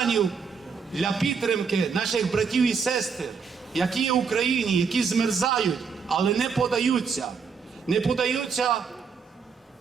майданів для підтримки наших братів і сестер, які є в Україні, які змерзають, але не подаються, не подаються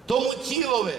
тому тілові,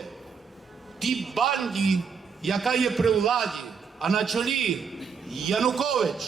тій банді, яка є при владі, а на чолі Янукович.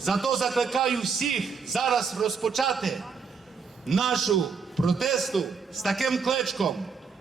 Зато закликаю всіх зараз розпочати нашу протесту з таким кличком.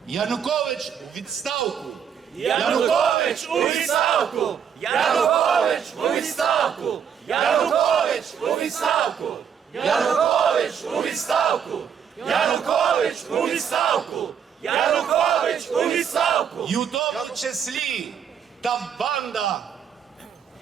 Янукович у відставку. Янукович у відставку! Янукович у відставку! Янукович у відставку! Янукович у відставку! Янукович у відставку! Янукович у відставку! І у тому числі та банда,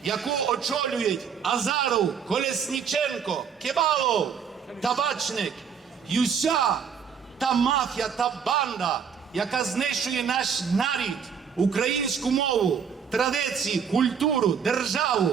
яку очолюють Азаров, Колесніченко, Кибалов, Табачник, і вся та мафія, та банда, яка знищує наш нарід, українську мову, традиції, культуру, державу.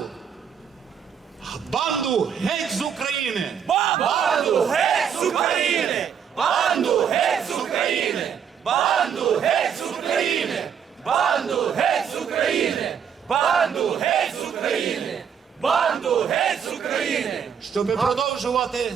Банду геть з України! Банду геть з України! Банду геть з України! Банду геть з України! Банду геть з України! Банду геть з України! Банду геть з України! Щоб продовжувати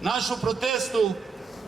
нашу протесту,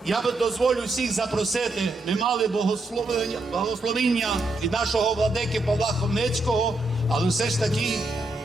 я би дозволю всіх запросити. Ми мали богословення, благословення від нашого владики Павла Хомницького, але все ж таки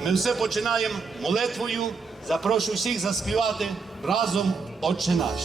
ми все починаємо молитвою. Запрошую всіх заспівати разом Отче наш.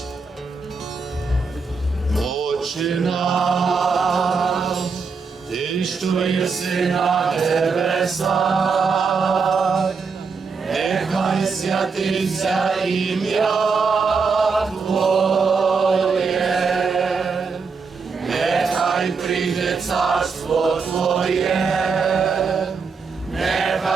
Отче наш, ти, що єси на небесах, нехай святиться ім'я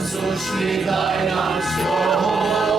насущний дай нам сьогодні.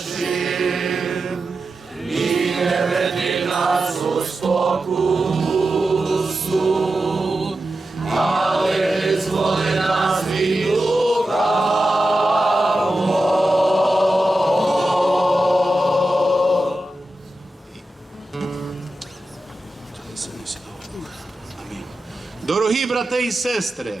Сестри,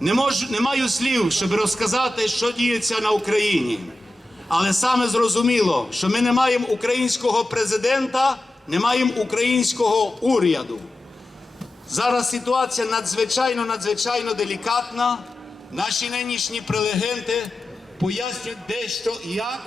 не, можу, не маю слів, щоб розказати, що діється на Україні. Але саме зрозуміло, що ми не маємо українського президента, не маємо українського уряду. Зараз ситуація надзвичайно надзвичайно делікатна. Наші нинішні прелегенти пояснюють дещо і як,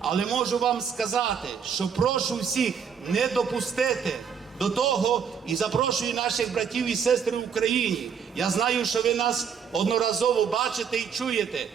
але можу вам сказати, що прошу всіх не допустити до того і запрошую наших братів і сестри в Україні. Я знаю, що ви нас одноразово бачите і чуєте.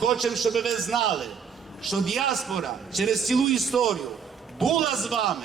Хочемо, щоб ви знали, що діаспора через цілу історію була з вами,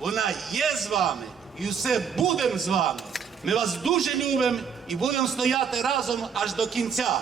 вона є з вами і все будемо з вами. Ми вас дуже любимо і будемо стояти разом аж до кінця.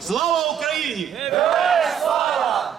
Слава Україні! Героям слава!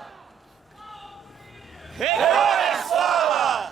Героям слава!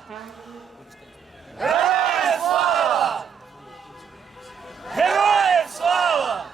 Героям слава!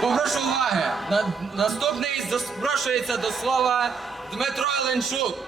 Попрошу уваги. На, наступний запрошується до слова Дмитро Ленчук,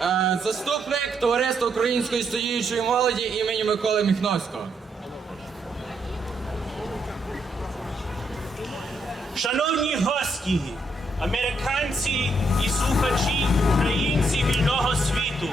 е, заступник Товариства Української стоїчої молоді імені Миколи Міхновського. Шановні гості, американці і слухачі, українці вільного світу.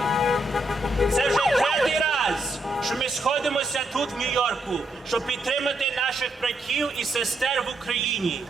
Це вже третій раз, що ми сходимося тут, в Нью-Йорку, щоб підтримати наших братів і сестер в Україні.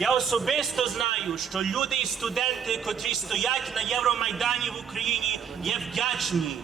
Я особисто знаю, що люди і студенти, котрі стоять на Євромайдані в Україні, є вдячні,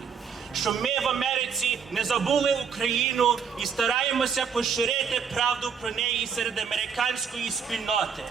що ми в Америці не забули Україну і стараємося поширити правду про неї серед американської спільноти.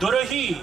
Дорогі,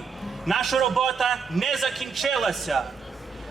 наша робота не закінчилася.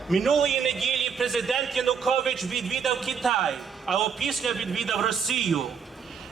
Минулої неділі президент Янукович відвідав Китай, а опісля відвідав Росію.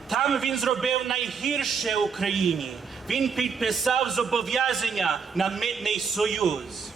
Там він зробив найгірше Україні. Він підписав зобов'язання на митний союз.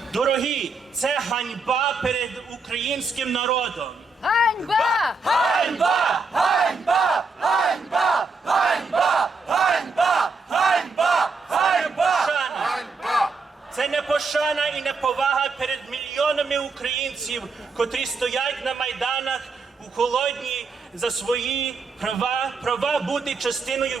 Дорогі, це ганьба перед українським народом. Ганьба! Ганьба! Ганьба! Ганьба! Ганьба! Ганьба! Ганьба! Ганьба! Пошана. Це не пошана і не повага перед мільйонами українців, котрі стоять на майданах у холодні за свої права, права бути частиною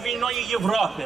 вільної Європи.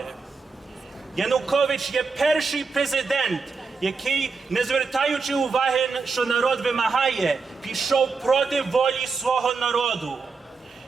Янукович є перший президент, який, не звертаючи уваги, що народ вимагає, пішов проти волі свого народу.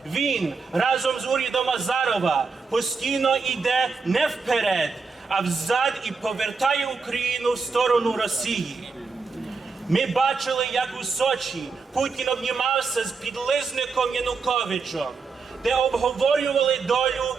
Він разом з урядом Азарова постійно йде не вперед, а взад і повертає Україну в сторону Росії. Ми бачили, як у Сочі Путін обнімався з підлизником Януковичем, де обговорювали долю,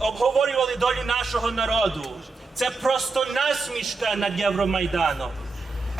обговорювали долю нашого народу. Це просто насмішка над Євромайданом.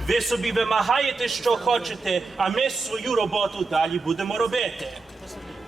Ви собі вимагаєте, що хочете, а ми свою роботу далі будемо робити.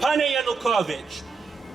Пане Янукович,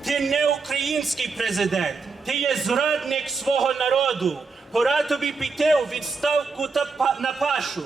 ти не український президент, ти є зрадник свого народу. Пора тобі піти у відставку та на пашу.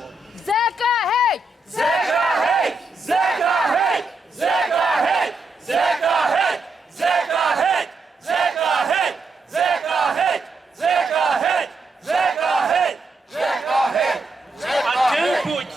Зека гей! Зека гей! Зека гей! Зека гей! Зека гей! Зека гей!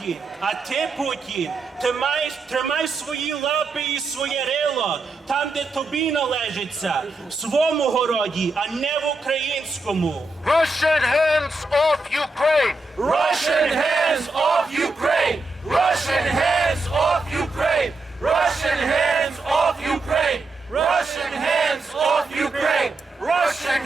Ти, а ти, Путін, ти маєш тримай свої лапи і своє рило там, де тобі належиться, в своєму городі, а не в українському. Russian hands off Ukraine! Russian hands off Ukraine! Russian hands off Ukraine! Russian hands off Ukraine! Russian hands off Ukraine! Russian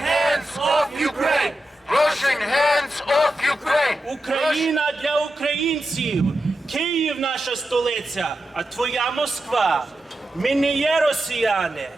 hands off Ukraine! Russian hands off Ukraine! Україна для українців. Київ наша столиця, а твоя Москва. Ми не є росіяни,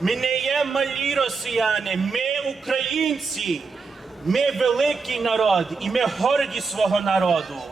ми не є малі росіяни, ми українці. Ми великий народ і ми горді свого народу.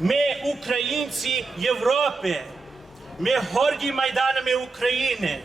Ми українці Європи. Ми горді майданами України.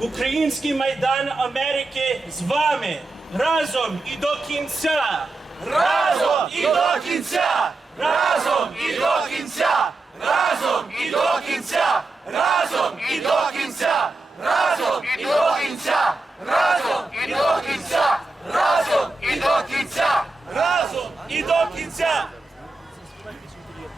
Український майдан Америки з вами разом і до кінця. Разом і до кінця! Разом і до кінця! Разом і до кінця! Разом і до кінця! Разом і до кінця! Разом і до кінця! Разом і до кінця! Разом і до кінця!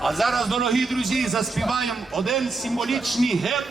А зараз, дорогі друзі, заспіваємо один символічний герб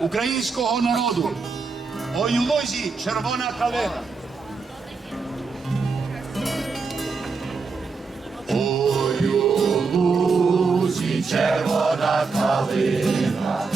українського народу. Ой у лозі червона калина. Ой у лузі червона калина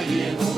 Ukraine.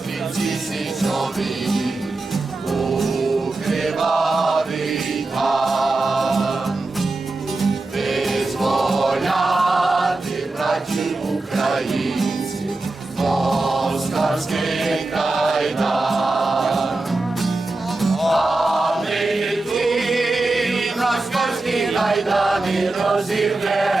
See you there.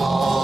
fall.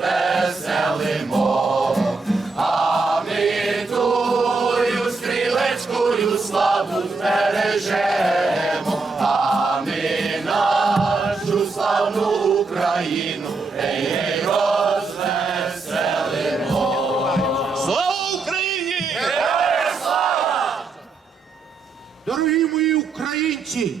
Дорогі мої українці,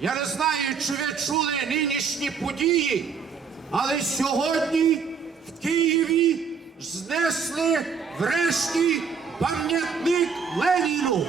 я не знаю, чи ви чули нинішні події, але сьогодні в Києві знесли врешті пам'ятник Леніну.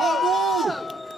Тому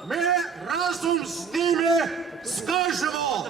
ми разом з ними скажемо,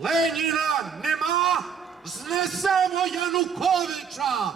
Леніна нема, знесемо Януковича.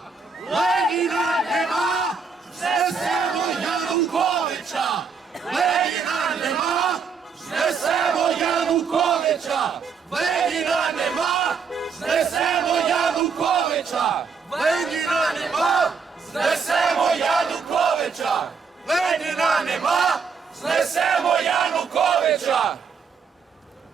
Леніна нема, знесемо Януковича. Леніна нема, знесемо Януковича. Леніна нема, знесемо Януковича. Леніна нема, знесемо Януковича. Леніна нема, знесемо Януковича.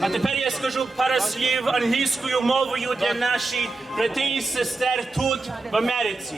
А тепер я скажу пару слів англійською мовою для наших братів і сестер тут, в Америці.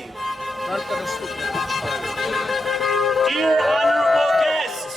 Dear honorable guests,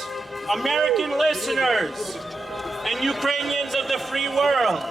American listeners, and Ukrainians of the free world,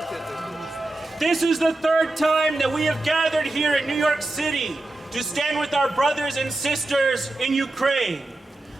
this is the third time that we have gathered here in New York City to stand with our brothers and sisters in Ukraine.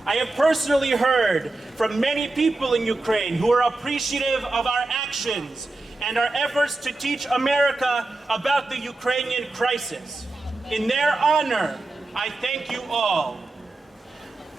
I have personally heard from many people in Ukraine who are appreciative of our actions and our efforts to teach America about the Ukrainian crisis. In their honor, I thank you all.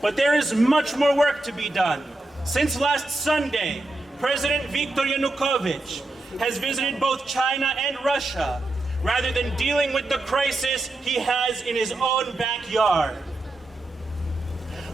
But there is much more work to be done. Since last Sunday, President Viktor Yanukovych has visited both China and Russia rather than dealing with the crisis he has in his own backyard.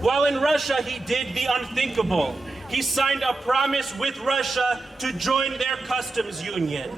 While in Russia, he did the unthinkable. He signed a promise with Russia to join their customs union.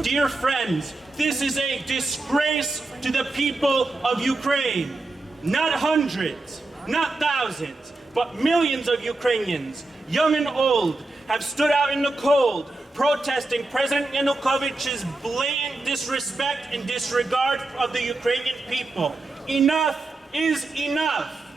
Dear friends, this is a disgrace to the people of Ukraine. Not hundreds, not thousands, but millions of Ukrainians, young and old, have stood out in the cold protesting President Yanukovych's blatant disrespect and disregard of the Ukrainian people. Enough is enough.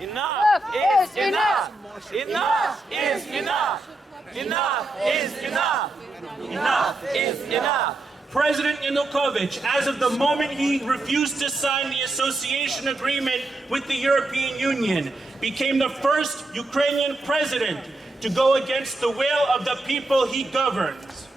Enough is enough. Enough is enough. Enough is enough. Enough is enough. President Yanukovych, as of the moment he refused to sign the association agreement with the European Union, became the first Ukrainian president to go against the will of the people he governs.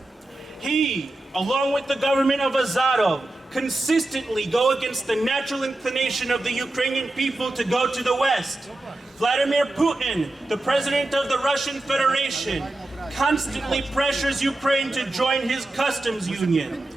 He, along with the government of Azarov, consistently go against the natural inclination of the Ukrainian people to go to the West. Vladimir Putin, the president of the Russian Federation, constantly pressures Ukraine to join his customs union.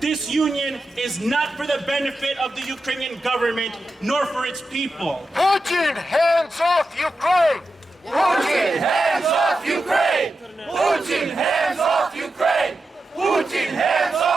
This union is not for the benefit of the Ukrainian government nor for its people. Putin, hands off Ukraine! Putin, hands off Ukraine! Putin, hands off Ukraine! Putin, hands off!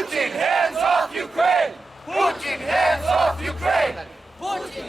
Putin, hands off Ukraine! Putin, hands off Ukraine!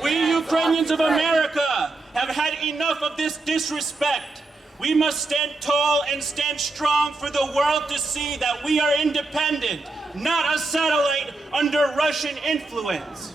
We Ukrainians of America have had enough of this disrespect. We must stand tall and stand strong for the world to see that we are independent, not a satellite under Russian influence.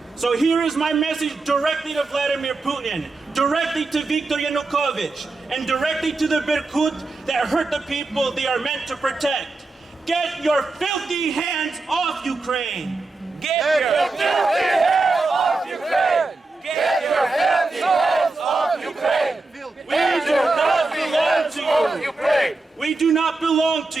So here is my message directly to Vladimir Putin, directly to Viktor Yanukovych, and directly to the Berkut that hurt the people they are meant to protect. Get your filthy hands off Ukraine! Get your filthy hands off Ukraine! Get your filthy hands off Ukraine! We do not belong to you! Ukraine! We do not belong to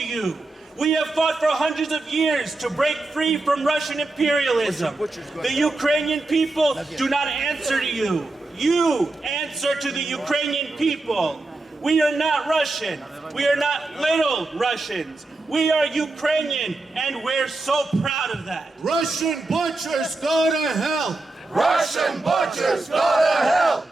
you. We have fought for hundreds of years to break free from Russian imperialism. The Ukrainian people do not answer to you. You answer to the Ukrainian people. We are not Russian. We are not little Russians. We are Ukrainian, and we're so proud of that. Russian butchers go to hell! Russian butchers go to hell!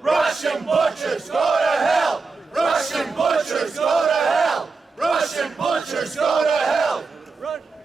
Russian butchers go to hell! Russian butchers go to hell! Russian butchers go to hell!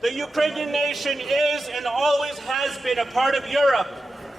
The Ukrainian nation is and always has been a part of Europe.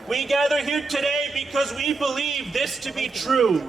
We gather here today because we believe this to be true.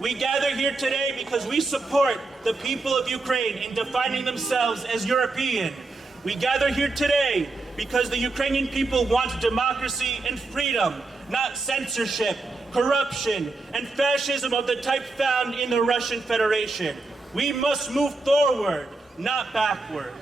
We gather here today because we support the people of Ukraine in defining themselves as European. We gather here today because the Ukrainian people want democracy and freedom, not censorship, corruption, and fascism of the type found in the Russian Federation. We must move forward, not backward.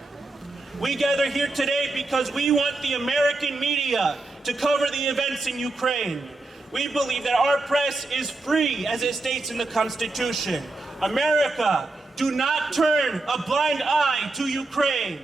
We gather here today because we want the American media to cover the events in Ukraine. We believe that our press is free, as it states in the Constitution. America, do not turn a blind eye to Ukraine.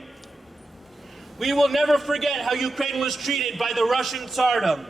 We will never forget how Ukraine was treated by the Russian Tsardom.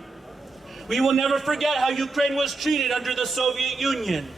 We will never forget how Ukraine was treated under the Soviet Union.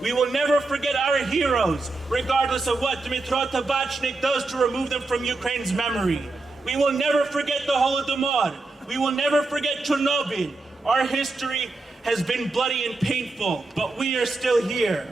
We will never forget our heroes, regardless of what Dmitro Tabachnik does to remove them from Ukraine's memory. We will never forget the Holodomor. We will never forget Chernobyl. Our history has been bloody and painful, but we are still here.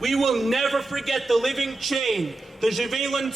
We will never forget the living chain, the Javelin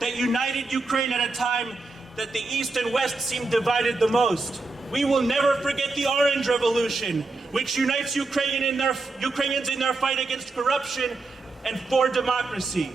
that united Ukraine at a time that the East and West seemed divided the most. We will never forget the Orange Revolution, which unites Ukrainian in their, Ukrainians in their fight against corruption and for democracy.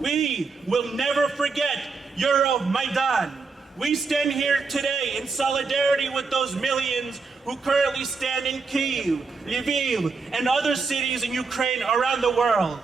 We will never forget Euromaidan. Maidan. We stand here today in solidarity with those millions who currently stand in Kyiv, Lviv, and other cities in Ukraine around the world.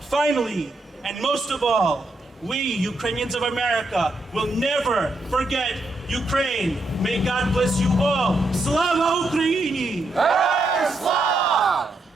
Finally, and most of all, we, Ukrainians of America, will never forget Ukraine. May God bless you all. Slava Ukraini!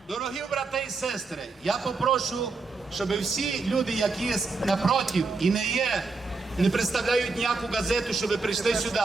Дорогі брати і сестри, я попрошу, щоб всі люди, які є напротив і не є, не представляють ніяку газету, щоб прийшли сюди.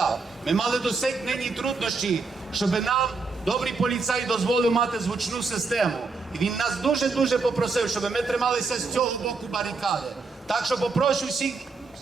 Ми мали досить нині труднощі, щоб нам добрий поліцай дозволив мати звучну систему. І він нас дуже-дуже попросив, щоб ми трималися з цього боку барикади. Так що попрошу всіх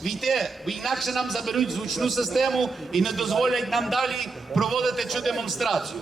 війти, бо інакше нам заберуть звучну систему і не дозволять нам далі проводити цю демонстрацію.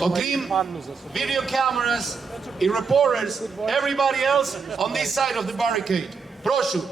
Окрім video cameras і reporters, everybody else on this side of the barricade. Прошу.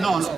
No, no.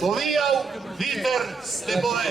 Powijał witer stepowy.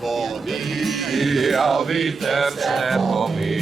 Powijał witer stepowy.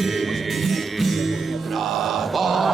Brawo!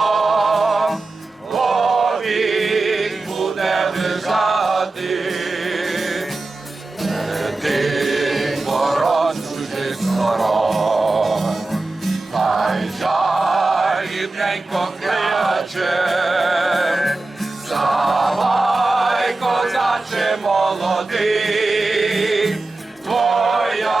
молодий, твоя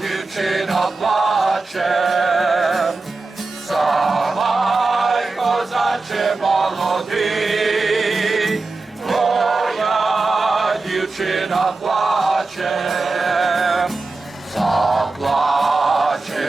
дівчина плаче, Савай, козаче молодий, твоя дівчина плаче,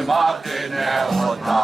мати не одна.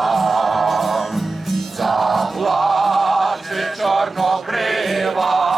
Заплаче чорнобрива.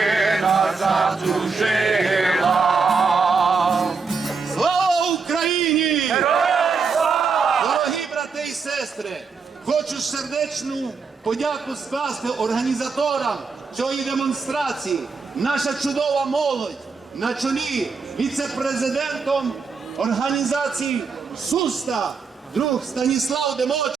дяку скласти організаторам цієї демонстрації. Наша чудова молодь на чолі віце-президентом організації Суста, друг Станіслав Демоч.